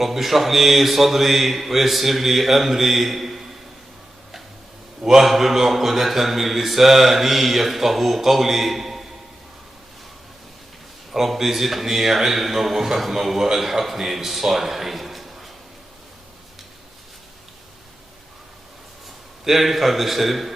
رب اشرح لي صدري ويسر لي أمري واهلل عقدة من لساني يفقه قولي. رب زدني علما وفهما وألحقني بالصالحين. Değerli kardeşlerim,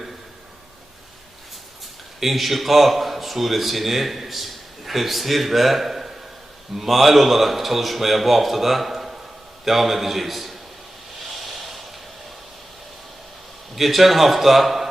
İnşikak suresini tefsir ve mal olarak çalışmaya bu haftada devam edeceğiz. Geçen hafta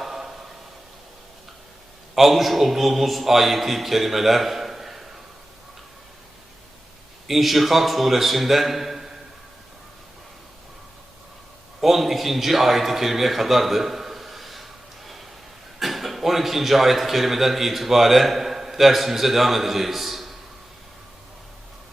almış olduğumuz ayeti kerimeler İnşikak suresinden 12. ayeti kerimeye kadardı. 12. ayeti kerimeden itibaren dersimize devam edeceğiz.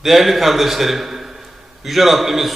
Değerli kardeşlerim, Yüce Rabbimiz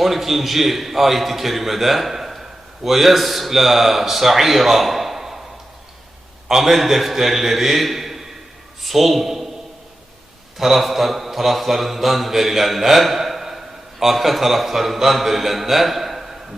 12. ayet-i kerimede ve yesla sa'ira amel defterleri sol tarafta, taraflarından verilenler arka taraflarından verilenler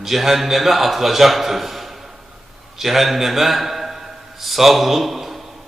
cehenneme atılacaktır. Cehenneme savrulup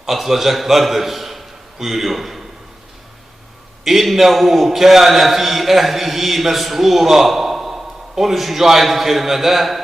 atılacaklardır buyuruyor. İnnehu kâne fî ehlihi mesrûrâ 13. ayet-i kerimede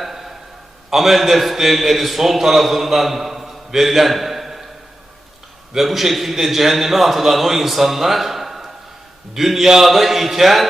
amel defterleri sol tarafından verilen ve bu şekilde cehenneme atılan o insanlar dünyada iken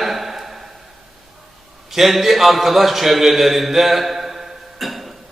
kendi arkadaş çevrelerinde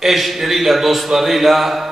eşleriyle, dostlarıyla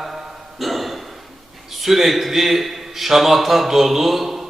sürekli şamata dolu,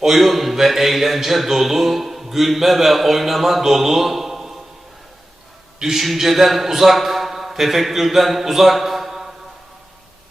oyun ve eğlence dolu, gülme ve oynama dolu, düşünceden uzak, tefekkürden uzak,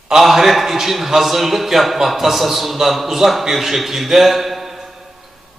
ahiret için hazırlık yapma tasasından uzak bir şekilde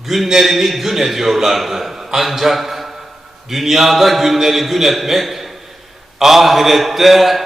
günlerini gün ediyorlardı. Ancak dünyada günleri gün etmek, ahirette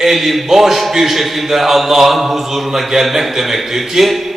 eli boş bir şekilde Allah'ın huzuruna gelmek demektir ki,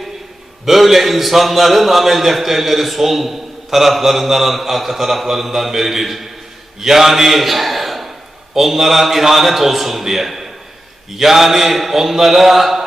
böyle insanların amel defterleri sol taraflarından, arka taraflarından verilir. Yani onlara ihanet olsun diye. Yani onlara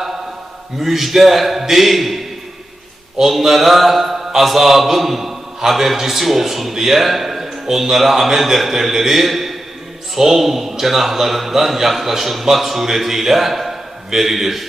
müjde değil, onlara azabın habercisi olsun diye onlara amel defterleri sol cenahlarından yaklaşılmak suretiyle verilir.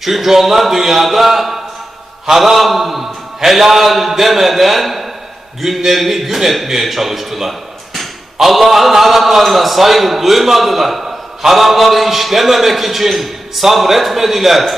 Çünkü onlar dünyada haram, helal demeden günlerini gün etmeye çalıştılar. Allah'ın haramlarına saygı duymadılar. Haramları işlememek için sabretmediler.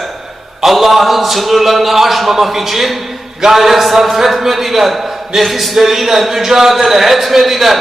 Allah'ın sınırlarını aşmamak için gayret sarf etmediler. Nefisleriyle mücadele etmediler.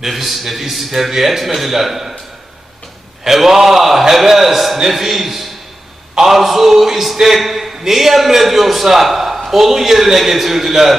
Nefis, nefisi terbiye etmediler. Heva, heves, nefis, arzu, istek neyi emrediyorsa onu yerine getirdiler.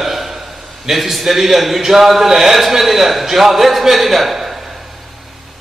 Nefisleriyle mücadele etmediler, cihad etmediler.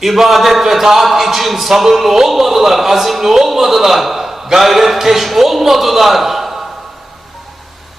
İbadet ve taat için sabırlı olmadılar, azimli olmadılar, gayretkeş olmadılar.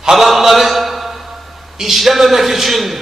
Haramları işlememek için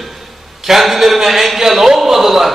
kendilerine engel olmadılar.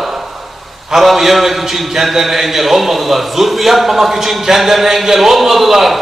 Haramı yememek için kendilerine engel olmadılar. Zulmü yapmamak için kendilerine engel olmadılar.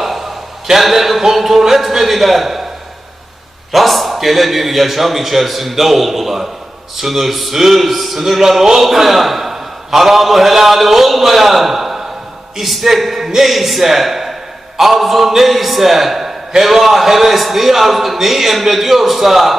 Kendilerini kontrol etmediler. Rastgele bir yaşam içerisinde oldular. Sınırsız, sınırları olmayan, haramı helali olmayan, istek neyse, arzu neyse, heva, heves neyi, arzu, neyi emrediyorsa,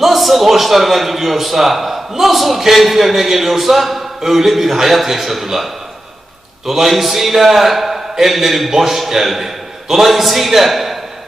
nasıl hoşlarına gidiyorsa, nasıl keyiflerine geliyorsa öyle bir hayat yaşadılar. Dolayısıyla elleri boş geldi. Dolayısıyla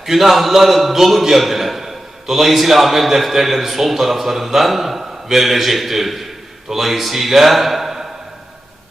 günahları dolu geldiler. Dolayısıyla amel defterleri sol taraflarından verilecektir. Dolayısıyla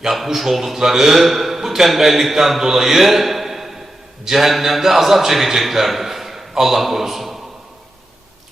yapmış oldukları bu tembellikten dolayı cehennemde azap çekeceklerdir. Allah korusun.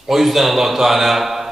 O yüzden allah Teala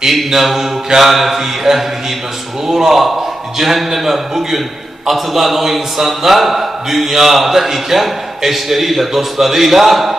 innehu kana fi ehlihi mesrura cehenneme bugün atılan o insanlar dünyada iken eşleriyle dostlarıyla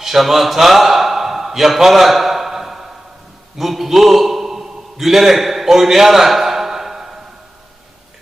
şamata yaparak mutlu gülerek oynayarak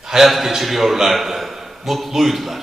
hayat geçiriyorlardı. Mutluydular.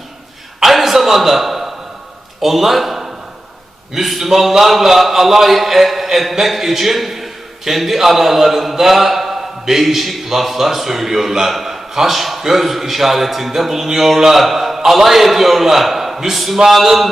Aynı zamanda onlar Müslümanlarla alay e- etmek için kendi aralarında değişik laflar söylüyorlar. Kaş göz işaretinde bulunuyorlar. Alay ediyorlar. Müslümanın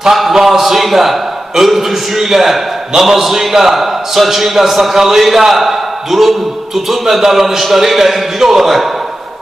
takvasıyla, örtüsüyle, namazıyla, saçıyla, sakalıyla, durum, tutum ve davranışlarıyla ilgili olarak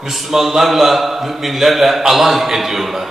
Müslümanlarla, müminlerle alay ediyorlar.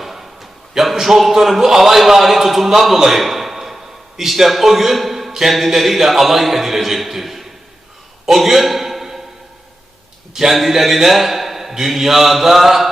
Yapmış oldukları bu alayvari tutumdan dolayı işte o gün kendileriyle alay edilecektir. O gün kendilerine dünyada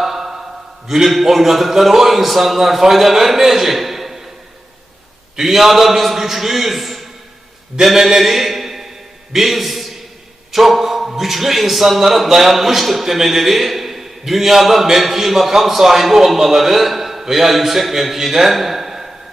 gülüp oynadıkları o insanlar fayda vermeyecek. Dünyada biz güçlüyüz demeleri, biz çok güçlü insanlara dayanmıştık demeleri, dünyada mevki makam sahibi olmaları veya yüksek mevkiden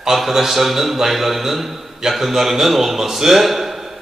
arkadaşlarının, dayılarının, yakınlarının olması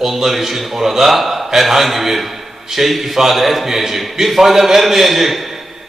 onlar için orada herhangi bir şey ifade etmeyecek, bir fayda vermeyecek.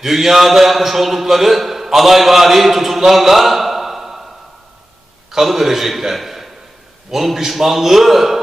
Dünyada yapmış oldukları alayvari tutumlarla kalıverecekler. Onun pişmanlığı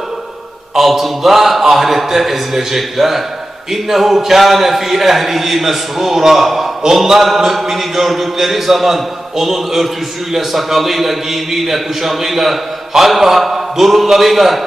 altında ahirette ezilecekler. İnnehu kâne fî ehlihi mesrûra. Onlar mümini gördükleri zaman onun örtüsüyle, sakalıyla, giyimiyle, kuşamıyla, hal ve durumlarıyla,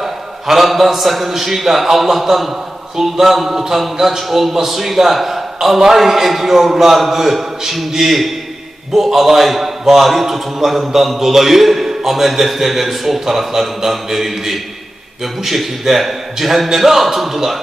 haramdan sakınışıyla, Allah'tan, kuldan utangaç olmasıyla alay ediyorlardı. Şimdi bu alay vari tutumlarından dolayı amel defterleri sol taraflarından verildi. Ve bu şekilde cehenneme atıldılar.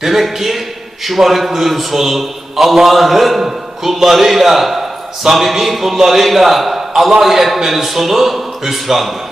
Demek ki şımarıklığın sonu Allah'ın kullarıyla, samimi kullarıyla alay etmenin sonu hüsrandır.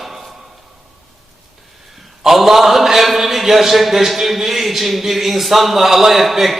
Allah'ın emrini gerçekleştirdiği için bir insanla alay etmek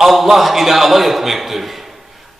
Allah ile alay etmektir.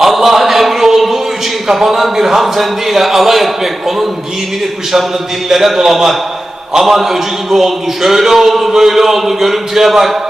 Allah'ın emri olduğu için kapanan bir hanımefendiyle alay etmek, onun giyimini, kuşamını dillere dolamak, aman öcü gibi oldu, şöyle oldu, böyle oldu, görüntüye bak,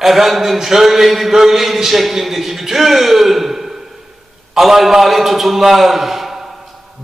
efendim şöyleydi, böyleydi şeklindeki bütün alayvari tutumlar,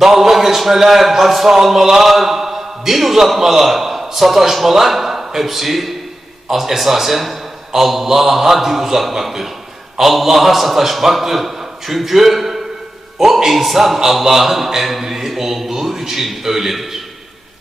dalga geçmeler, hafife almalar, dil uzatmalar, sataşmalar hepsi esasen Allah'a dil uzatmaktır. Allah'a sataşmaktır. Çünkü o insan Allah'ın emri olduğu için öyledir.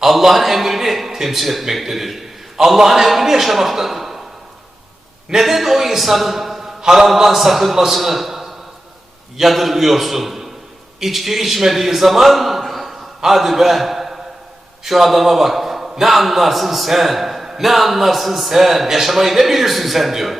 Allah'ın emrini temsil etmektedir. Allah'ın emrini yaşamaktadır. Neden o insanın haramdan sakınmasını yadırgıyorsun? İçki içmediği zaman hadi be şu adama bak ne anlarsın sen ne anlarsın sen yaşamayı ne bilirsin sen diyor.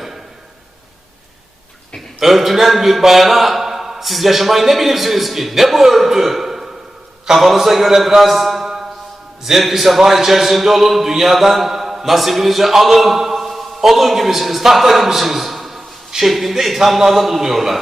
Örtünen bir bayana siz yaşamayı ne bilirsiniz ki? Ne bu örtü? Kafanıza göre biraz zevki sefa içerisinde olun, dünyadan nasibinizi alın, odun gibisiniz, tahta gibisiniz şeklinde ithamlarda bulunuyorlar.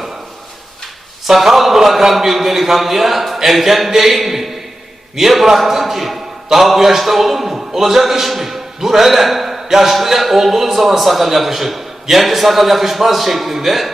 Sakal bırakan bir delikanlıya erken değil mi? Niye bıraktın ki? Daha bu yaşta olur mu? Olacak iş mi? Dur hele. Yaşlı olduğun zaman sakal yakışır. Genci sakal yakışmaz şeklinde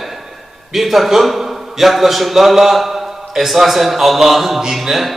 bir takım yaklaşımlarla esasen Allah'ın dinine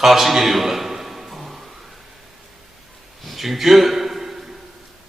karşı geliyorlar. Çünkü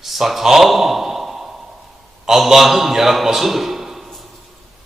sakal Allah'ın yaratmasıdır.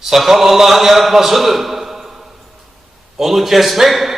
Sakal Allah'ın yaratmasıdır. Onu kesmek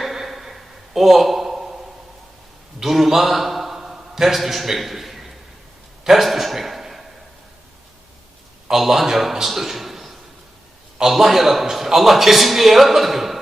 o duruma ters düşmektir. Ters düşmektir. Allah'ın yaratmasıdır çünkü. Allah yaratmıştır. Allah kesin diye yaratmadı ki onu.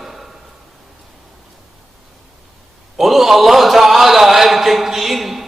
Onu allah Teala erkekliğin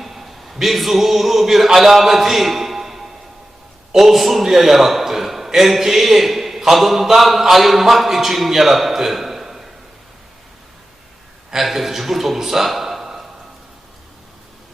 bir zuhuru, bir alameti olsun diye yarattı. Erkeği kadından ayırmak için yarattı. Herkes cıbırt olursa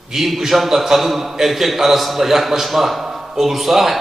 giyim kuşamda kadın erkek arasında yaklaşma olursa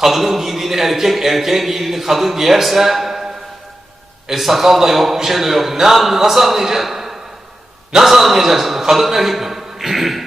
kadının giydiğini erkek, erkeğin giydiğini kadın giyerse e sakal da yok, bir şey de yok. Ne nasıl anlayacak? Nasıl anlayacaksın? Kadın mı erkek mi?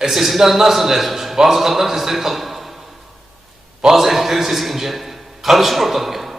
e sesinden anlarsın dersin. Bazı kadınların sesleri kalın. Bazı erkeklerin sesi ince. Karışır ortalık yani.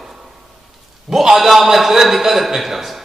Bu alametlere dikkat etmek lazım.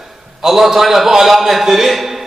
allah Teala bu alametleri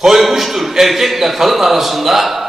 koymuştur. Erkekle kadın arasında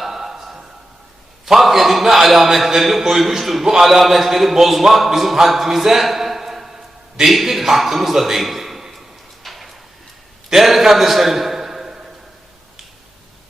fark edilme alametlerini koymuştur. Bu alametleri bozmak bizim haddimize değildir, hakkımız da değildir. Değerli kardeşlerim,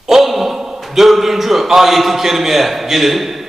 14. ayeti kerimeye gelelim.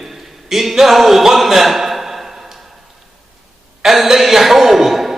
İnnehu zanne ellen yahûr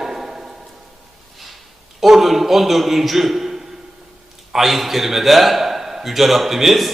14. ayet-i kerimede Yüce Rabbimiz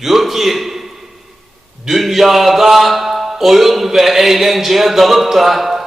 diyor ki dünyada oyun ve eğlenceye dalıp da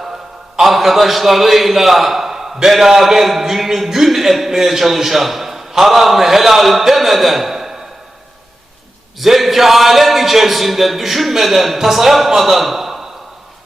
arkadaşlarıyla beraber gününü gün etmeye çalışan haram helal demeden zevki alem içerisinde düşünmeden, tasa yapmadan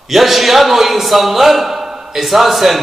yaşayan o insanlar esasen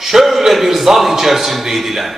şöyle bir zan içerisindeydiler.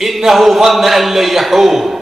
İnnehu zanne elleyyehu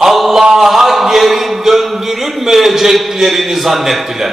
Allah'a geri döndürülmeyeceklerini zannettiler.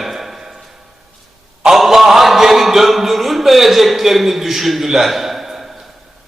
Allah'a geri döndürülmeyeceklerini düşündüler.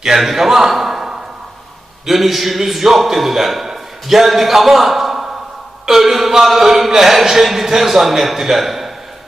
Geldik ama dönüşümüz yok dediler. Geldik ama ölüm var, ölümle her şey biter zannettiler.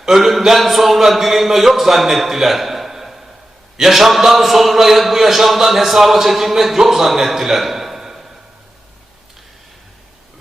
Ölümden sonra dirilme yok zannettiler. Yaşamdan sonra bu yaşamdan hesaba çekilmek yok zannettiler.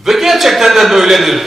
Ve gerçekten de böyledir.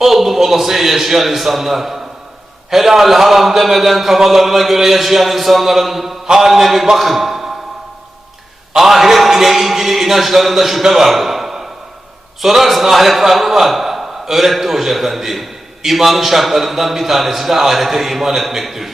Oldum olasıya yaşayan insanlar, helal haram demeden kafalarına göre yaşayan insanların haline bir bakın. Ahiret ile ilgili inançlarında şüphe vardır. Sorarsın ahiret var mı? Var. Öğretti Hoca Efendi. İmanın şartlarından bir tanesi de ahirete iman etmektir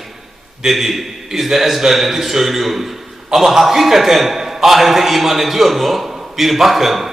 dedi. Biz de ezberledik söylüyoruz. Ama hakikaten ahirete iman ediyor mu? Bir bakın.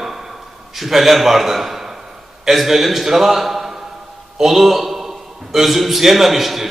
Şüpheler vardır. Ezberlemiştir ama onu özümseyememiştir.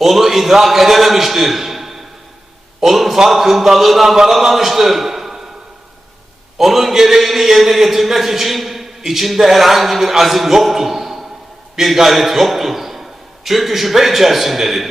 Onu idrak edememiştir. Onun farkındalığına varamamıştır. Onun gereğini yerine getirmek için içinde herhangi bir azim yoktur. Bir gayret yoktur. Çünkü şüphe içerisindedir.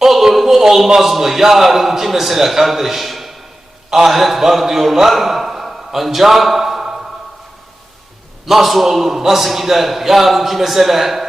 Olur mu olmaz mı? Yarınki mesele kardeş. Ahiret var diyorlar. Ancak nasıl olur, nasıl gider? Yarınki mesele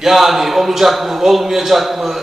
yani olacak mı, olmayacak mı?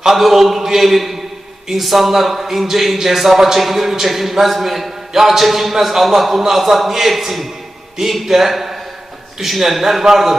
Hadi oldu diyelim. İnsanlar ince ince hesaba çekilir mi, çekilmez mi? Ya çekilmez, Allah bunu azap niye etsin? deyip de düşünenler vardır.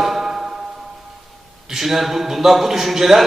Düşünen, bunlar bu düşünceler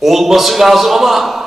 olması lazım ama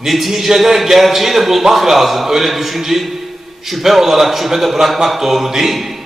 neticede gerçeği de bulmak lazım. Öyle düşünceyi şüphe olarak şüphede bırakmak doğru değil.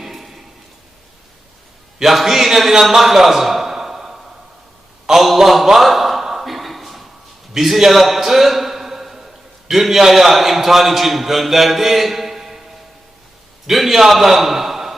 Yakinen inanmak lazım. Allah var, bizi yarattı, dünyaya imtihan için gönderdi. Dünyadan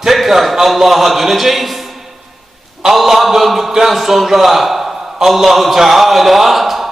tekrar Allah'a döneceğiz. Allah'a döndükten sonra Allahu Teala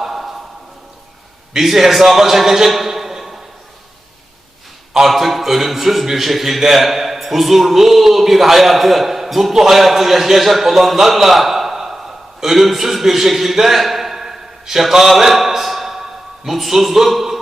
bizi hesaba çekecek. Artık ölümsüz bir şekilde huzurlu bir hayatı, mutlu hayatı yaşayacak olanlarla ölümsüz bir şekilde şekavet, mutsuzluk,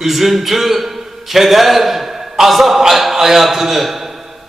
üzüntü, keder, azap hayatını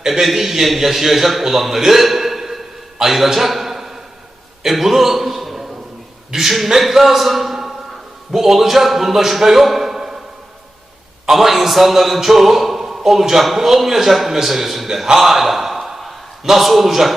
ebediyen yaşayacak olanları ayıracak. E bunu düşünmek lazım. Bu olacak, bunda şüphe yok. Ama insanların çoğu olacak mı, olmayacak mı meselesinde. Hala. Nasıl olacak?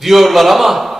Diyorlar ama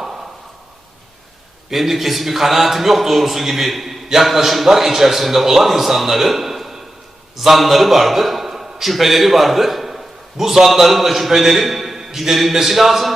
benim de kesin bir kanaatim yok doğrusu gibi yaklaşımlar içerisinde olan insanların zanları vardır, şüpheleri vardır. Bu zanların da şüphelerin giderilmesi lazım.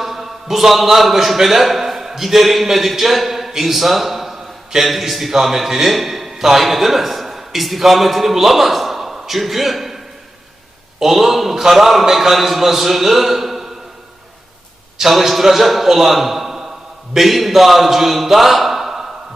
Bu zanlar ve şüpheler giderilmedikçe insan kendi istikametini tayin edemez. İstikametini bulamaz. Çünkü onun karar mekanizmasını çalıştıracak olan beyin dağarcığında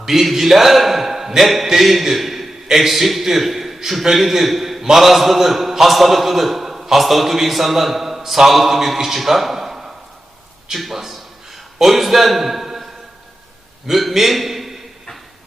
bilgiler net değildir, eksiktir, şüphelidir, marazlıdır, hastalıklıdır. Hastalıklı bir insandan sağlıklı bir iş çıkar mı? Çıkmaz. O yüzden mümin,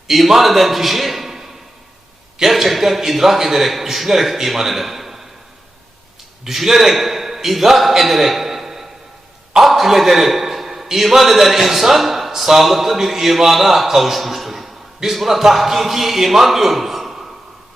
iman eden kişi gerçekten idrak ederek, düşünerek iman eder. Düşünerek, idrak ederek, aklederek iman eden insan sağlıklı bir imana kavuşmuştur. Biz buna tahkiki iman diyoruz.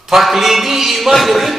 Taklidi iman nedir?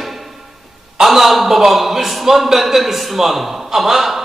Anam babam Müslüman, ben de Müslümanım. Ama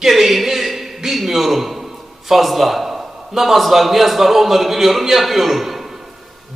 gereğini bilmiyorum fazla. Namaz var, niyaz var, onları biliyorum, yapıyorum.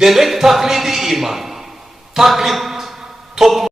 Demek taklidi iman. Taklit, toplum